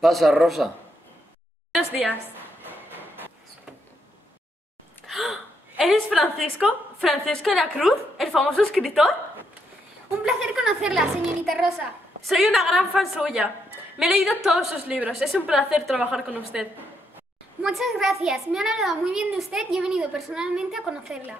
Pasa, Rosa. Buenos días. ¿Eres Francisco? ¿Francisco de la Cruz? ¿El famoso escritor? Un placer conocerla, señorita Rosa. Soy una gran fan suya. Me he leído todos sus libros. Es un placer trabajar con usted. Muchas gracias. Me han hablado muy bien de usted y he venido personalmente a conocerla.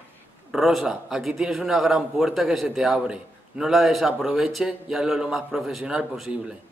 Rosa, aquí tienes una gran puerta que se te abre. No la desaproveche y hazlo lo más profesional posible.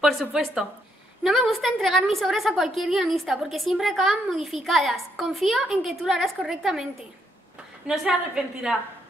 Por supuesto. No me gusta entregar mis obras a cualquier guionista porque siempre acaban modificadas. Confío en que tú lo harás correctamente. No se arrepentirá.